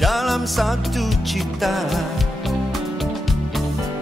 dalam satu cita.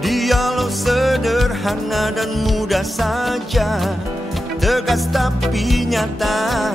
Dialog sederhana dan mudah saja Tegas tapi nyata.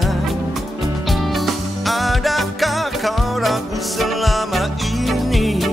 Adakah kau ragu selama ini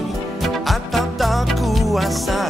Atau tak kuasa?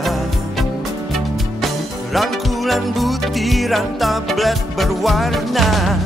Rangkulan butiran tablet berwarna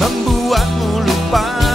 Membuatmu lupa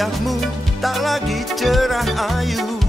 Wajahmu tak lagi cerah ayu.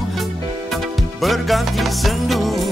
Berganti sendu.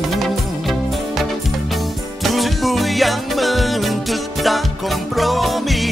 Tubuh yang menuntut tak kompromi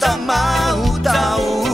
Tak mau tahu.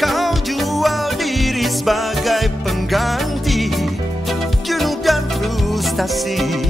Kau jual diri sebagai pengganti Jenuh dan frustasi.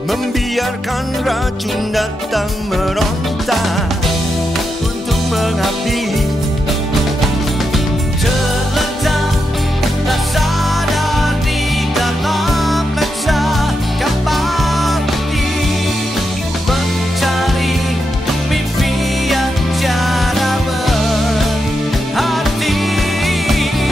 Membiarkan racun datang meronta mga pili